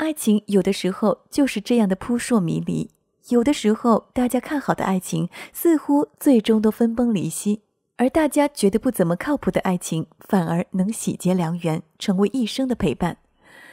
爱情有的时候就是这样的扑朔迷离，有的时候大家看好的爱情似乎最终都分崩离析，而大家觉得不怎么靠谱的爱情反而能喜结良缘，成为一生的陪伴。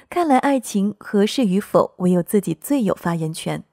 看来爱情合适与否，唯有自己最有发言权。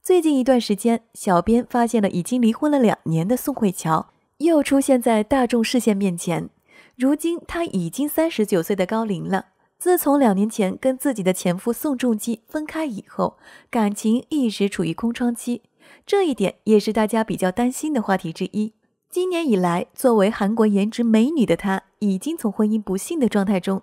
最近一段时间，小编发现了已经离婚了两年的宋慧乔又出现在大众视线面前。如今她已经三十九岁的高龄了。自从两年前跟自己的前夫宋仲基分开以后，感情一直处于空窗期，这一点也是大家比较担心的话题之一。今年以来，作为韩国颜值美女的她，已经从婚姻不幸的状态中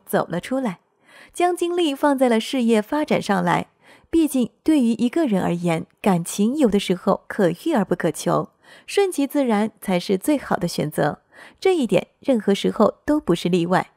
走了出来，将精力放在了事业发展上来。毕竟，对于一个人而言，感情有的时候可遇而不可求，顺其自然才是最好的选择。这一点，任何时候都不是例外。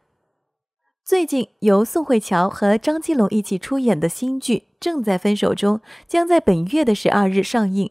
最近由宋慧乔和张基龙一起出演的新剧《正在分手中》将在本月的十二日上映。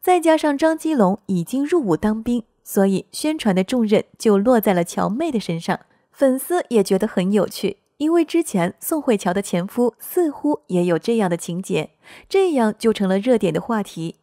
再加上张基龙已经入伍当兵，所以宣传的重任就落在了乔妹的身上。粉丝也觉得很有趣，因为之前宋慧乔的前夫似乎也有这样的情节，这样就成了热点的话题。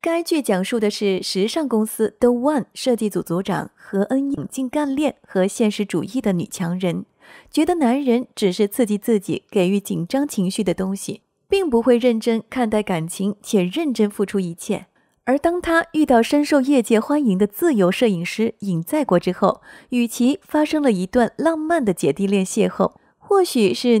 该剧讲述的是时尚公司 The One 设计组组长何恩引进干练和现实主义的女强人。觉得男人只是刺激自己、给予紧张情绪的东西，并不会认真看待感情且认真付出一切。而当他遇到深受业界欢迎的自由摄影师尹在国之后，与其发生了一段浪漫的姐弟恋邂逅。或许是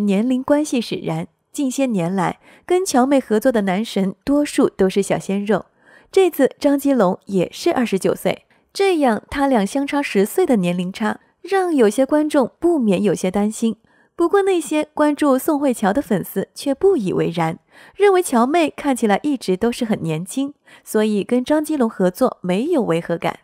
年龄关系使然，近些年来跟乔妹合作的男神多数都是小鲜肉。这次张基龙也是二十九岁，这样他俩相差十岁的年龄差。让有些观众不免有些担心，不过那些关注宋慧乔的粉丝却不以为然，认为乔妹看起来一直都是很年轻，所以跟张基龙合作没有违和感。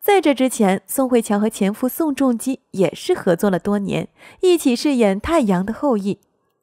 在这之前，宋慧乔和前夫宋仲基也是合作了多年，一起饰演《太阳的后裔》，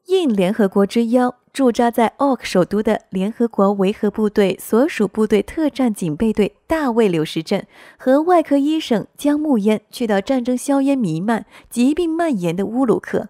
应联合国之邀。驻扎在奥克首都的联合国维和部队所属部队特战警备队大卫刘时镇和外科医生姜木烟去到战争硝烟弥漫、疾病蔓延的乌鲁克，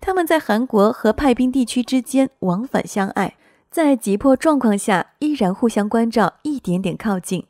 他们在韩国和派兵地区之间往返相爱，在急迫状况下依然互相关照，一点点靠近。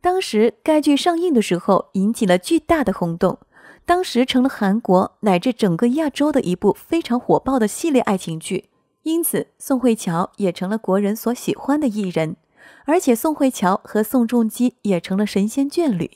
当时该剧上映的时候引起了巨大的轰动，当时成了韩国乃至整个亚洲的一部非常火爆的系列爱情剧。因此，宋慧乔也成了国人所喜欢的艺人，而且宋慧乔和宋仲基也成了神仙眷侣。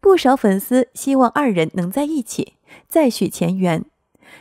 不少粉丝希望二人能在一起，再续前缘。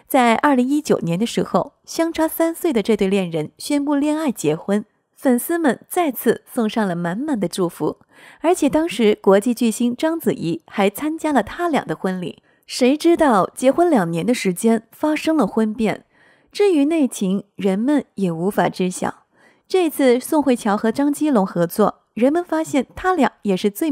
在二零一九年的时候，相差三岁的这对恋人宣布恋爱结婚，粉丝们再次送上了满满的祝福。而且当时国际巨星章子怡还参加了他俩的婚礼。谁知道结婚两年的时间发生了婚变。至于内情，人们也无法知晓。这次宋慧乔和张基龙合作，人们发现他俩也是最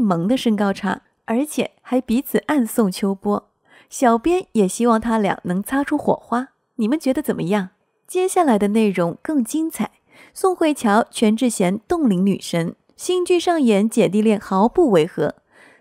萌的身高差，而且还彼此暗送秋波。小编也希望他俩能擦出火花，你们觉得怎么样？接下来的内容更精彩。宋慧乔、全智贤冻龄女神，新剧上演姐弟恋毫不违和。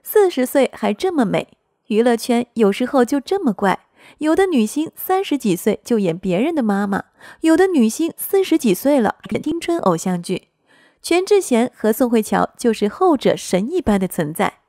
四十岁还这么美，娱乐圈有时候就这么怪。有的女星三十几岁就演别人的妈妈，有的女星四十几岁了演青春偶像剧。全智贤和宋慧乔就是后者神一般的存在。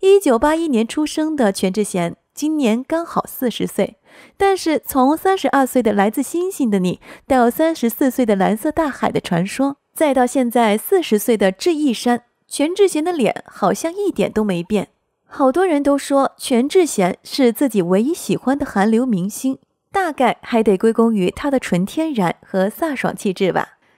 一九八一年出生的全智贤，今年刚好四十岁。但是从三十二岁的《来自星星的你》到三十四岁的《蓝色大海的传说》，再到现在四十岁的《智异山》，全智贤的脸好像一点都没变。好多人都说全智贤是自己唯一喜欢的韩流明星，大概还得归功于她的纯天然和飒爽气质吧。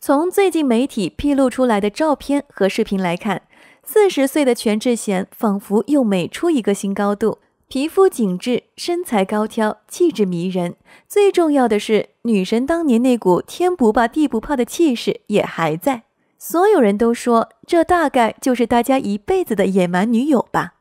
从最近媒体披露出来的照片和视频来看，四十岁的全智贤仿佛又美出一个新高度，皮肤紧致，身材高挑，气质迷人。最重要的是，女神当年那股天不怕地不怕的气势也还在。所有人都说，这大概就是大家一辈子的野蛮女友吧。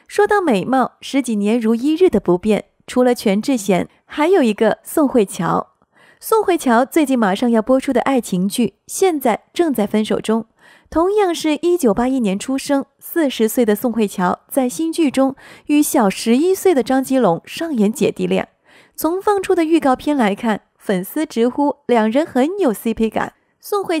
说到美貌，十几年如一日的不变，除了全智贤，还有一个宋慧乔。宋慧乔最近马上要播出的爱情剧，现在正在分手中。同样是一九八一年出生，四十岁的宋慧乔在新剧中与小十一岁的张基龙上演姐弟恋。从放出的预告片来看，粉丝直呼两人很有 CP 感。宋慧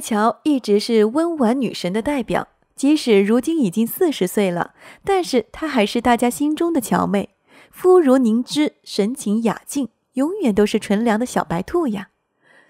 乔一直是温婉女神的代表，即使如今已经四十岁了，但是她还是大家心中的乔妹，肤如凝脂，神情雅静，永远都是纯良的小白兔呀。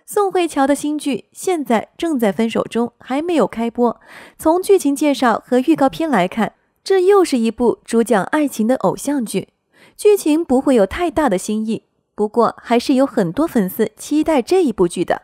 宋慧乔的新剧现在正在分手中，还没有开播。从剧情介绍和预告片来看，这又是一部主讲爱情的偶像剧。剧情不会有太大的新意，不过还是有很多粉丝期待这一部剧的。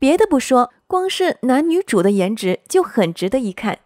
别的不说，光是男女主的颜值就很值得一看，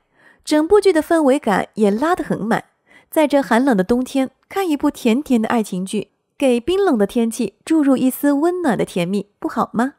整部剧的氛围感也拉得很满。在这寒冷的冬天，看一部甜甜的爱情剧，给冰冷的天气注入一丝温暖的甜蜜，不好吗？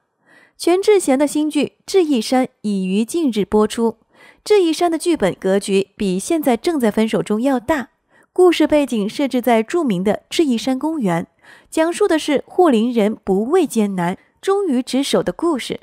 全智贤的新剧《智异山》已于近日播出。智异山的剧本格局比现在正在分手中要大。故事背景设置在著名的智异山公园，讲述的是护林人不畏艰难、忠于职守的故事。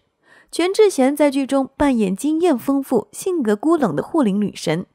全智贤在剧中扮演经验丰富、性格孤冷的护林女神。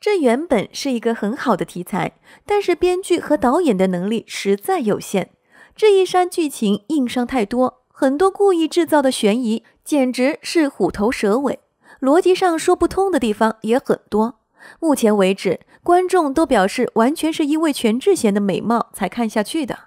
这原本是一个很好的题材，但是编剧和导演的能力实在有限。智异山剧情硬伤太多，很多故意制造的悬疑简直是虎头蛇尾，逻辑上说不通的地方也很多。目前为止，观众都表示完全是因为全智贤的美貌才看下去的。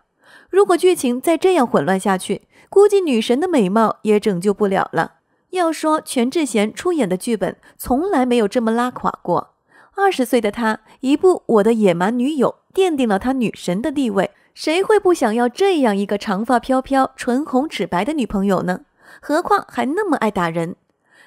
如果剧情再这样混乱下去，估计女神的美貌也拯救不了了。要说全智贤出演的剧本从来没有这么拉垮过。二十岁的她，一部《我的野蛮女友》奠定了她女神的地位。谁会不想要这样一个长发飘飘、唇红齿白的女朋友呢？何况还那么爱打人。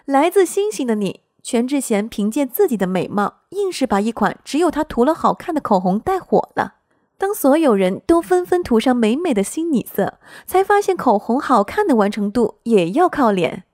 来自星星的你。全智贤凭借自己的美貌，硬是把一款只有她涂了好看的口红带火了。当所有人都纷纷涂上美美的新拟色，才发现口红好看的完成度也要靠脸。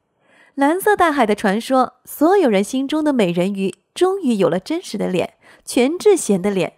蓝色大海的传说，所有人心中的美人鱼终于有了真实的脸——全智贤的脸。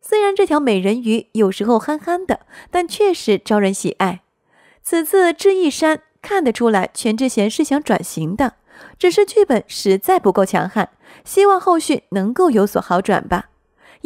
虽然这条美人鱼有时候憨憨的，但确实招人喜爱。此次智异山看得出来，全智贤是想转型的。只是剧本实在不够强悍，希望后续能够有所好转吧。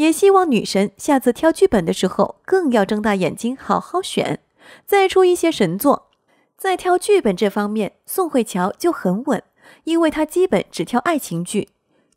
也希望女神下次挑剧本的时候更要睁大眼睛好好选，再出一些神作。在挑剧本这方面，宋慧乔就很稳，因为她基本只挑爱情剧。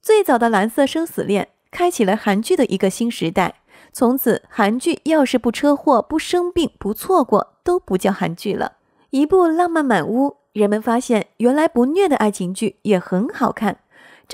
最早的《蓝色生死恋》开启了韩剧的一个新时代，从此韩剧要是不车祸、不生病、不错过，都不叫韩剧了。一部《浪漫满屋》。人们发现，原来不虐的爱情剧也很好看。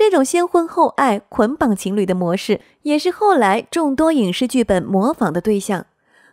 这种先婚后爱、捆绑情侣的模式，也是后来众多影视剧本模仿的对象。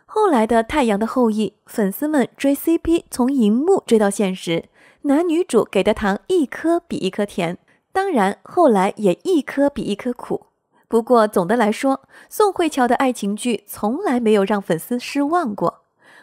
后来的《太阳的后裔》，粉丝们追 CP 从荧幕追到现实，男女主给的糖一颗比一颗甜，当然后来也一颗比一颗苦。不过总的来说，宋慧乔的爱情剧从来没有让粉丝失望过。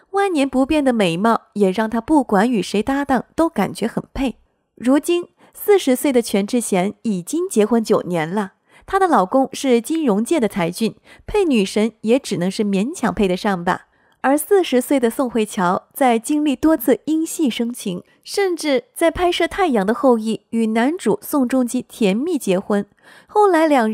万年不变的美貌也让她不管与谁搭档都感觉很配。如今四十岁的全智贤已经结婚九年了，她的老公是金融界的才俊，配女神也只能是勉强配得上吧。而四十岁的宋慧乔在经历多次因戏生情，甚至在拍摄《太阳的后裔》与男主宋仲基甜蜜结婚，后来两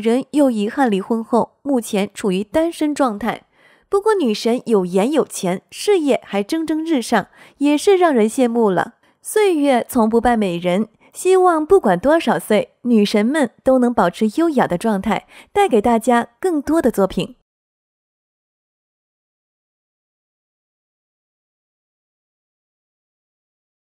人又遗憾离婚后，目前处于单身状态。不过，女神有颜有钱，事业还蒸蒸日上，也是让人羡慕了。岁月从不败美人，希望不管多少岁，女神们都能保持优雅的状态，带给大家更多的作品。